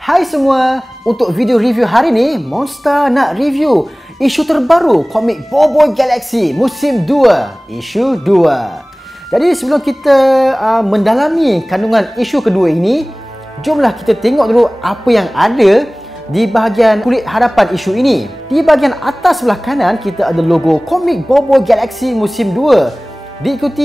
Hai semua, untuk video review hari ni, Monster nak review isu terbaru komik Bobo Galaxy musim 2, isu 2. Jadi sebelum kita uh, mendalami kandungan isu kedua ini, jomlah kita tengok dulu apa yang ada di bahagian kulit hadapan isu ini. Di bahagian atas sebelah kanan, kita ada logo komik Bobo Galaxy musim 2. Diikuti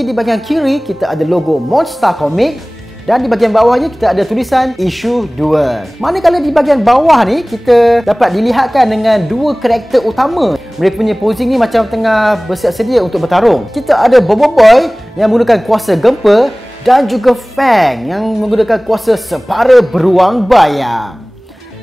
di bahagian kiri, kita ada logo Monster Comic dan di bahagian bawahnya kita ada tulisan isu 2. Manakala di bahagian bawah ni kita dapat dilihatkan dengan dua karakter utama. Mereka punya posing ni macam tengah bersiap sedia untuk bertarung. Kita ada Bobo Boy yang menggunakan kuasa gempa dan juga Fang yang menggunakan kuasa separa beruang bayang.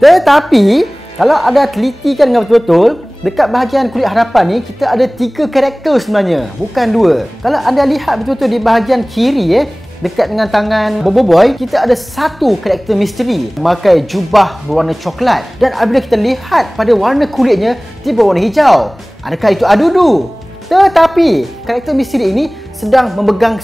Tetapi kalau ada telitikan dengan betul-betul Dekat bahagian kulit harapan ni kita ada tiga karakter sebenarnya Bukan dua Kalau anda lihat betul-betul di bahagian kiri eh dekat dengan tangan Bobo Boy kita ada satu karakter misteri memakai jubah berwarna coklat. Dan apabila kita lihat pada warna kulitnya dia berwarna hijau. Adakah itu Adudu? Tetapi karakter misteri ini sedang memegang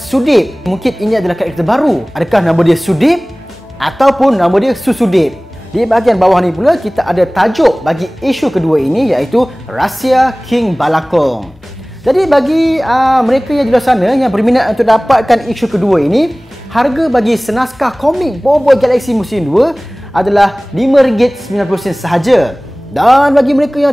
sudip. Mungkin ini adalah karakter baru. Adakah nama dia sudip ataupun nama dia susudip? Di bahagian bawah ni pula kita ada tajuk bagi isu kedua ini iaitu Rahsia King Balakong jadi bagi uh, mereka yang di luar sana yang berminat untuk dapatkan isu kedua ini, harga bagi senaskah komik Bobo Galaxy musim 2 adalah RM5.90 sahaja. Dan bagi mereka yang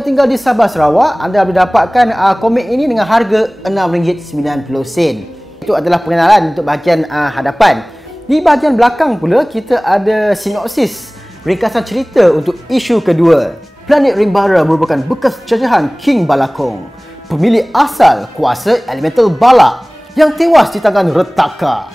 tinggal di Sabah Sarawak, anda boleh dapatkan uh, komik ini dengan harga RM6.90. Itu adalah pengenalan untuk bahagian uh, hadapan. Di bahagian belakang pula kita ada sinopsis ringkasan cerita untuk isu kedua. Planet Rimbara merupakan bekas jajahan King Balakong pemilik asal kuasa elemental bala yang tewas di tangan Retaka.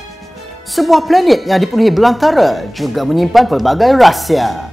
Sebuah planet yang dipenuhi belantara juga menyimpan pelbagai rahsia.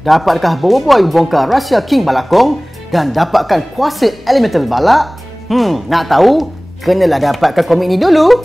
Dapatkah Bobo Boy membongkar rahsia King Balakong dan dapatkan kuasa elemental bala? Hmm, nak tahu? Kenalah dapatkan komik ni dulu.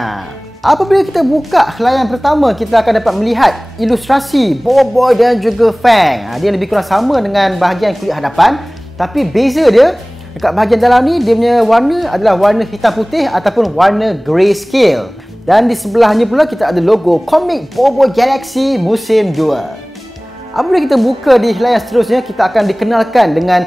Apabila kita buka helaian pertama, kita akan dapat melihat ilustrasi Bobo Boy dan juga Fang. Ha, dia lebih kurang sama dengan bahagian kulit hadapan. Tapi beza dia, Dekat bahagian dalam ni dia punya warna adalah warna hitam putih ataupun warna grayscale. Dan di sebelahnya pula kita ada logo Comic Bobo Galaxy musim 2. Apabila kita buka di helaian seterusnya kita akan dikenalkan dengan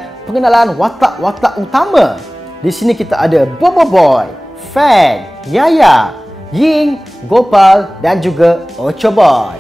pengenalan watak-watak utama. Di sini kita ada Bobo Boy, Fang, Yaya, Ying, Gopal dan juga Ocho Boy.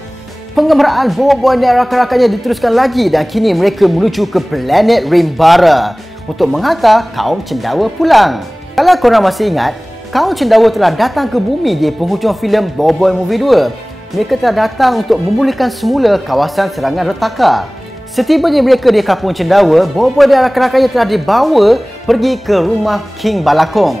Pengembaraan Bobo Boy dan rakan-rakannya diteruskan lagi dan kini mereka menuju ke planet Rimbara untuk menghantar kaum cendawa pulang. Kalau korang masih ingat, kaum cendawa telah datang ke bumi di penghujung filem Boboy Movie 2. Mereka telah datang untuk memulihkan semula kawasan serangan retaka. Setibanya mereka di kampung cendawa, Boboy dan rakan-rakannya telah dibawa pergi ke rumah King Balakong.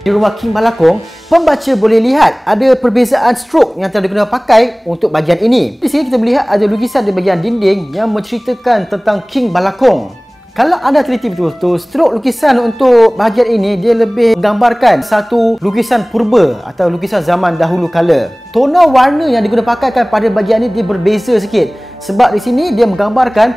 Di rumah King Balakong, pembaca boleh lihat ada perbezaan strok yang telah digunakan pakai untuk bahagian ini. Di sini kita melihat ada lukisan di bahagian dinding yang menceritakan tentang King Balakong. Kalau anda teliti betul-betul, strok lukisan untuk bahagian ini dia lebih menggambarkan satu lukisan purba atau lukisan zaman dahulu kala. Tona warna yang digunakan pada bahagian ini dia berbeza sikit. Sebab di sini dia menggambarkan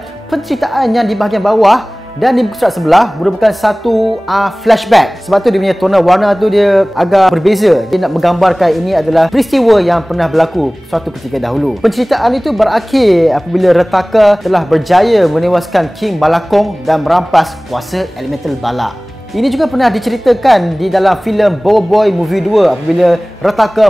penceritaan yang di bahagian bawah dan di buku surat sebelah merupakan satu uh, flashback sebab tu dia punya tona warna tu dia agak berbeza dia nak menggambarkan ini adalah peristiwa yang pernah berlaku suatu ketika dahulu penceritaan itu berakhir apabila Retaka telah berjaya menewaskan King Balakong dan merampas kuasa elemental bala ini juga pernah diceritakan di dalam filem Boy Movie 2 apabila Retaka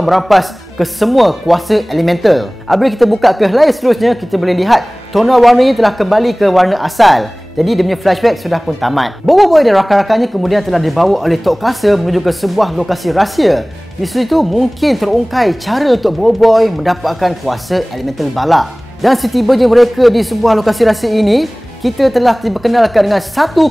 merampas ke semua kuasa elemental. Apabila kita buka ke helai seterusnya, kita boleh lihat tona warnanya telah kembali ke warna asal. Jadi dia punya flashback sudah pun tamat. Bobo Boy dan rakan-rakannya kemudian telah dibawa oleh Tok Kasa menuju ke sebuah lokasi rahsia. Di situ mungkin terungkai cara untuk Bobo Boy mendapatkan kuasa elemental bala. Dan setibanya mereka di sebuah lokasi rahsia ini, kita telah diperkenalkan dengan satu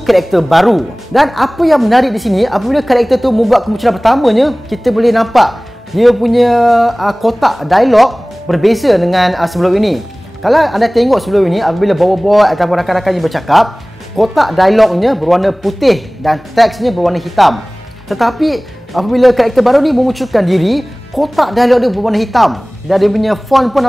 karakter baru. Dan apa yang menarik di sini, apabila karakter tu membuat kemunculan pertamanya, kita boleh nampak dia punya uh, kotak dialog berbeza dengan uh, sebelum ini. Kalau anda tengok sebelum ini apabila bawa-bawa ataupun rakan-rakannya bercakap, kotak dialognya berwarna putih dan teksnya berwarna hitam. Tetapi apabila karakter baru ni memunculkan diri, kotak dialog dia berwarna hitam dan dia punya font pun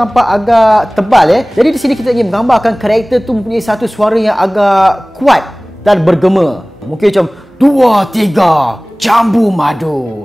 nampak agak tebal eh. Jadi di sini kita ingin menggambarkan karakter tu mempunyai satu suara yang agak kuat dan bergema. Mungkin macam dua tiga jambu madu.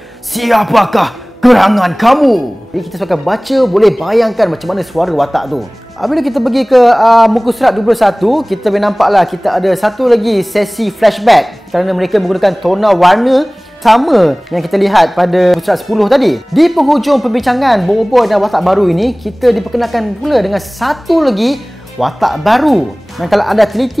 Siapakah gerangan kamu? Jadi kita sebagai baca boleh bayangkan macam mana suara watak tu Apabila kita pergi ke uh, muka surat 21, kita boleh nampaklah kita ada satu lagi sesi flashback kerana mereka menggunakan tona warna sama yang kita lihat pada surat 10 tadi. Di penghujung perbincangan Bobo dan watak baru ini, kita diperkenalkan pula dengan satu lagi watak baru. Dan kalau anda teliti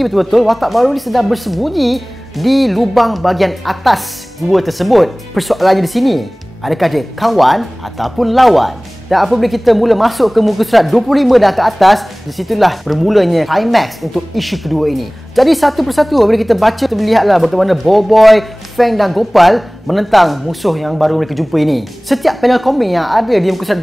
betul-betul, watak baru ini sedang bersembunyi di lubang bahagian atas gua tersebut. Persoalannya di sini, adakah dia kawan ataupun lawan? Dan apabila kita mula masuk ke muka surat 25 dan ke atas, di situlah bermulanya climax untuk isu kedua ini. Jadi satu persatu apabila kita baca, kita melihatlah bagaimana Boboy, Feng dan Gopal menentang musuh yang baru mereka jumpa ini. Setiap panel komik yang ada di muka surat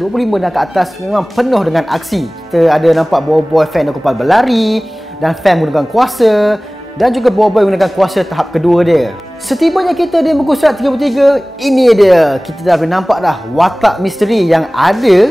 25 dan ke atas memang penuh dengan aksi. Kita ada nampak Boboy, Feng dan Gopal berlari dan Feng menggunakan kuasa dan juga Boboy menggunakan kuasa tahap kedua dia. Setibanya kita di muka surat 33, ini dia. Kita dah boleh nampak dah watak misteri yang ada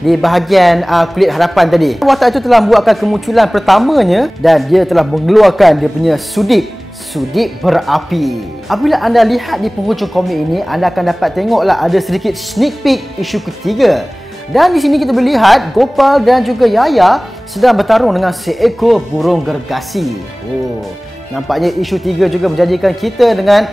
di bahagian uh, kulit harapan tadi. Watak itu telah membuatkan kemunculan pertamanya dan dia telah mengeluarkan dia punya sudip sudip berapi. Apabila anda lihat di penghujung komik ini, anda akan dapat tengoklah ada sedikit sneak peek isu ketiga. Dan di sini kita boleh lihat Gopal dan juga Yaya sedang bertarung dengan seekor burung gergasi. Oh, Nampaknya isu tiga juga menjadikan kita dengan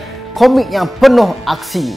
komik yang penuh aksi.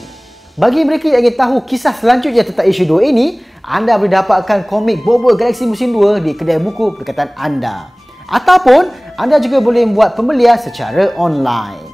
Bagi mereka yang ingin tahu kisah selanjutnya tentang isu dua ini, anda boleh dapatkan komik Bobo Galaxy musim 2 di kedai buku berdekatan anda. Ataupun anda juga boleh membuat pembelian secara online.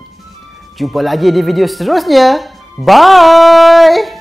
Jumpa lagi di video seterusnya. Bye!